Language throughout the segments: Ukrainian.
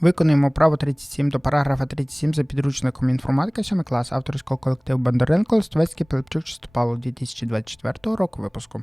Виконуємо право 37 до параграфа 37 за підручником інформатика 7 клас авторського колективу Бондаренко Листовецький Пилипчук Чистопавло 2024 року випуску.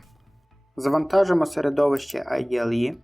Завантажимо середовище IDLE.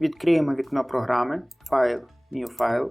Відкриємо вікно програми Файл, New File.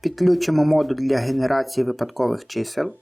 Підключимо модуль для генерації випадкових чисел.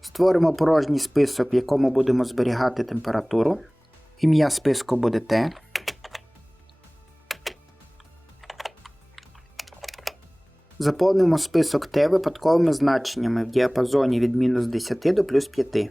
Створимо порожній список, в якому будемо зберігати температуру. Ім'я списку буде Т. Заповнимо список Т випадковими значеннями в діапазоні від мінус 10 до плюс 5.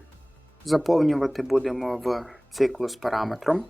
Заповнювати будемо в циклу з параметром.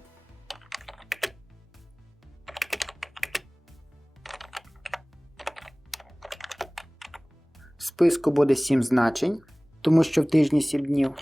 Списку буде 7 значень, тому що в тижні 7 днів.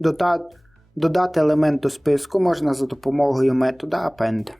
Дота- Додати елемент до списку можна за допомогою метода append.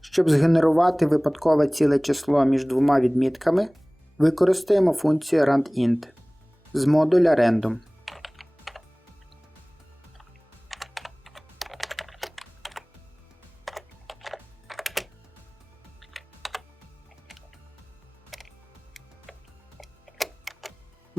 Щоб згенерувати випадкове ціле число між двома відмітками, використаємо функцію randint з модуля random.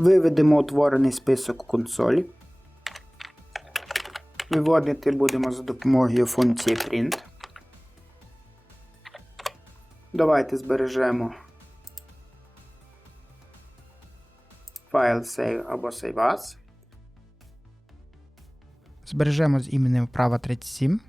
Виведемо утворений список у консолі. Виводити будемо за допомогою функції print. Давайте збережемо файл save або save as. Збережемо з іменем вправа 37.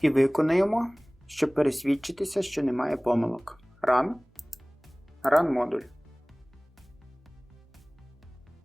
І виконуємо, щоб пересвідчитися, що немає помилок. Run. Run модуль.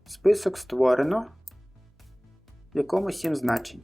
Список створено, в якому 7 значень.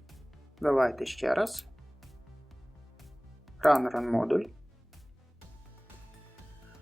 Давайте ще раз. Run Run модуль.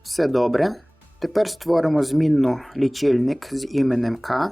Все добре. Тепер створимо змінну лічильник з іменем K,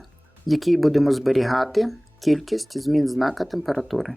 в якій будемо зберігати кількість змін знака температури.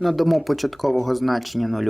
Надамо початкового значення 0.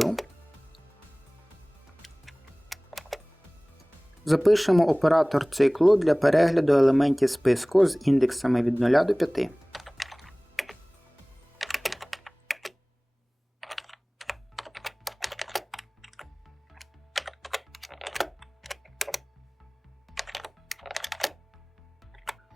Запишемо оператор циклу для перегляду елементів списку з індексами від 0 до 5.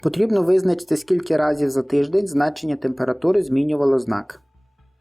Потрібно визначити, скільки разів за тиждень значення температури змінювало знак.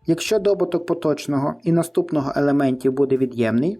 Якщо добуток поточного і наступного елементів буде від'ємний,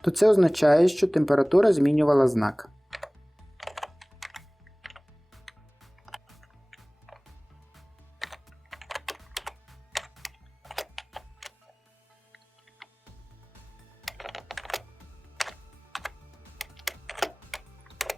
то це означає, що температура змінювала знак.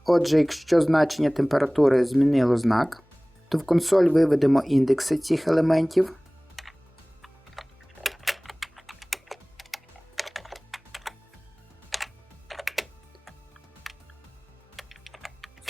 Отже, якщо значення температури змінило знак, то в консоль виведемо індекси цих елементів.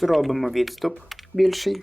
Зробимо відступ більший.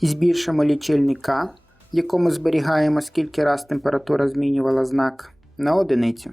І збільшимо лічильник К, в якому зберігаємо, скільки раз температура змінювала знак, на одиницю.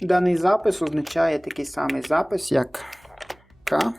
Даний запис означає такий самий запис, як К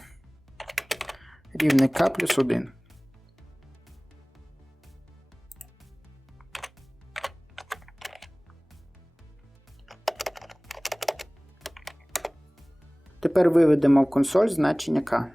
рівне К плюс 1. Тепер виведемо в консоль значення К.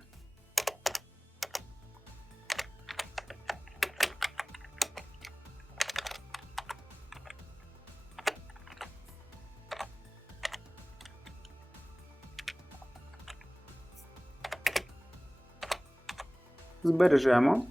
Збережемо.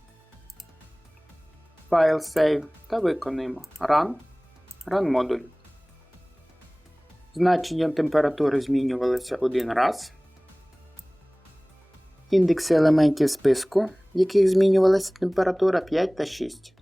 File Save та виконуємо Run, Run модуль. Значення температури змінювалися один раз. Індекси елементів списку, в яких змінювалася температура 5 та 6.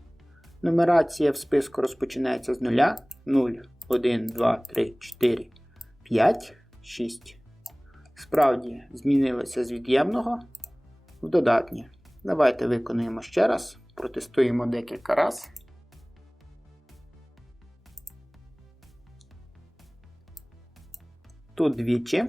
Нумерація в списку розпочинається з 0, 0, 1, 2, 3, 4, 5, 6. Справді змінилося з від'ємного в додатнє. Давайте виконуємо ще раз, протестуємо декілька разів. Тут двічі.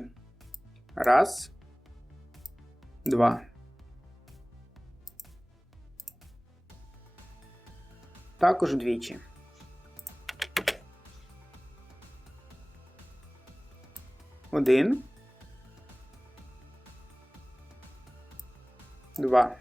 Раз. Два. Також двічі. Один. Два.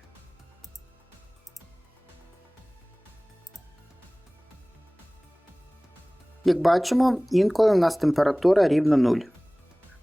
Як бачимо, інколи у нас температура рівна 0.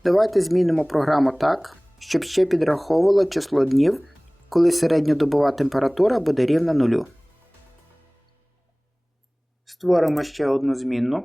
Давайте змінимо програму так, щоб ще підраховувало число днів, коли середньодобова температура буде рівна 0. Створимо ще одну змінну,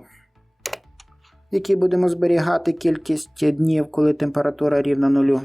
в якій будемо зберігати кількість днів, коли температура рівна 0.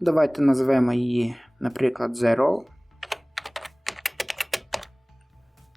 Давайте назвемо її, наприклад, 0.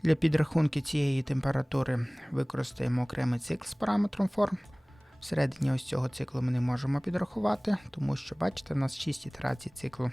Для підрахунку цієї температури використаємо окремий цикл з параметром форм. Всередині ось цього циклу ми не можемо підрахувати, тому що, бачите, у нас 6 ітерацій циклу.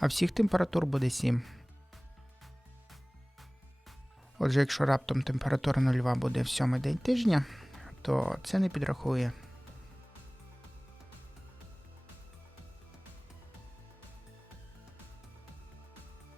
А всіх температур буде 7. Отже, якщо раптом температура нульова буде в сьомий день тижня, то це не підрахує.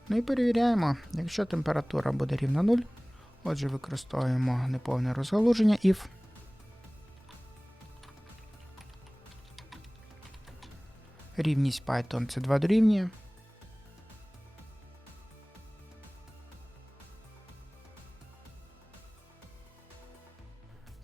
Ну і перевіряємо, якщо температура буде рівна 0, отже використовуємо неповне розгалуження if. Рівність Python це 2 дорівнює.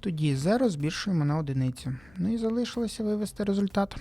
Тоді 0 збільшуємо на одиницю. Ну і залишилося вивести результат.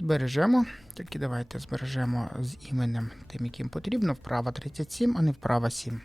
Збережемо. Тільки давайте збережемо з іменем тим, яким потрібно. Вправа 37, а не вправа 7.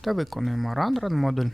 Та виконуємо run run модуль.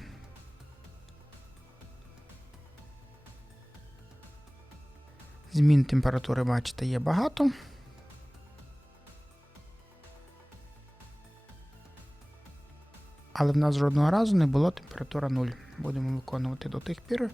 Змін температури, бачите, є багато. Але в нас жодного разу не було температура 0. Будемо виконувати до тих пір,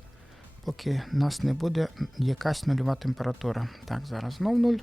поки в нас не буде якась нульова температура. Так, зараз знов 0.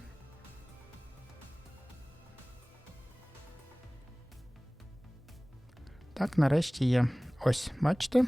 Так, нарешті є. Ось, бачите?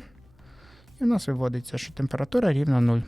І в нас виводиться, що температура рівна 0.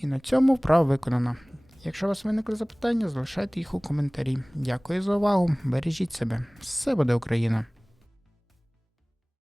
І на цьому вправа виконана. Якщо у вас виникли запитання, залишайте їх у коментарі. Дякую за увагу. Бережіть себе. Все буде Україна!